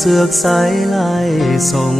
เสือกสายไล่ส่ง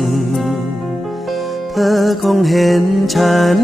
เธอคงเห็นฉัน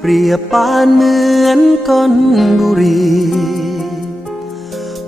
เปรียบปานเหมือนก้นบุรี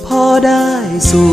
พอได้สู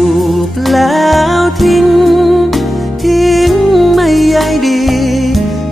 บแล้วทิ้ง ทิ้งไม่ใยดี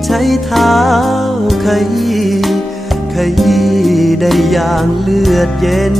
ใช้เท้าขยี้ขยี้ได้อย่างเลือดเย็น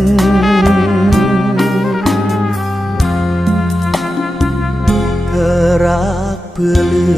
รักเพื่อเลื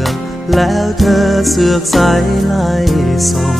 อกแล้วเธอเสือกสายไล่ส่ง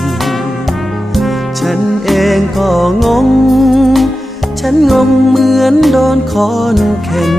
ฉันเองก็งง ฉันงงเหมือนโดนคอนเข็น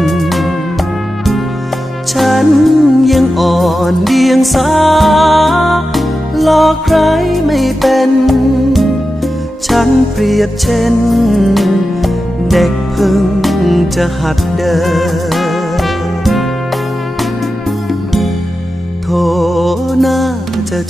ฉันยังอ่อนเดียงสาหลอกใครไม่เป็น ฉันเปรียบเช่น เด็กเพิ่งจะหัดเดิน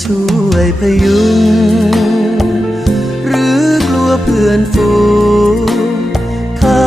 ช่วยพยุง หรือกลัวเพื่อนฝูงเขา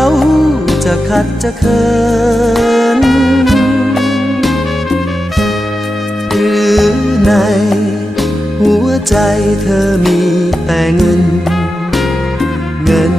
จะขัดจะเคินหรือใน หัวใจเธอมีแต่เงิน เงิน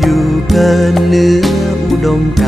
อยู่เกินเนื้ออุดมกา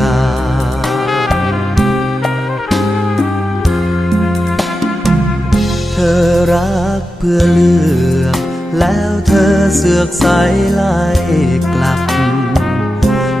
อรักเพื่อเลือก แล้วเธอเสือกสายไล่กลับ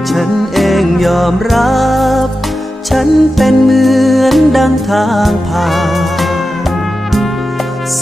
ฉันเองยอมรับ ฉันเป็นเหมือนดังทางผ่าน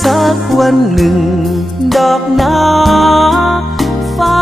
สักวันหนึ่ง ดอกนาฟ้า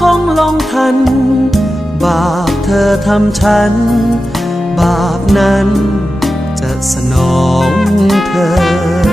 คงลงทัน บาปเธอทำฉัน บาปนั้นจะสนองเธอ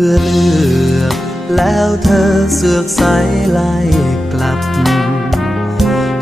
พื่อเลือก แล้วเธอเสือกสายไล่กลับ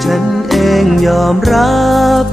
ฉันเองยอมรับ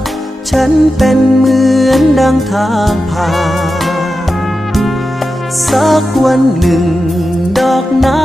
ฉันเป็นเหมือนดังทางผ่านสักวันหนึ่งดอกนา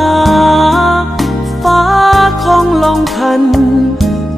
ฟ้าคงลงทัน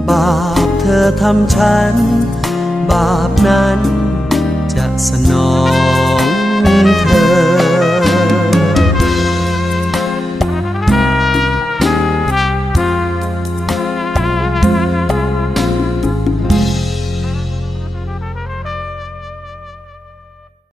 บาปเธอทำฉัน บาปนั้นจะสนอง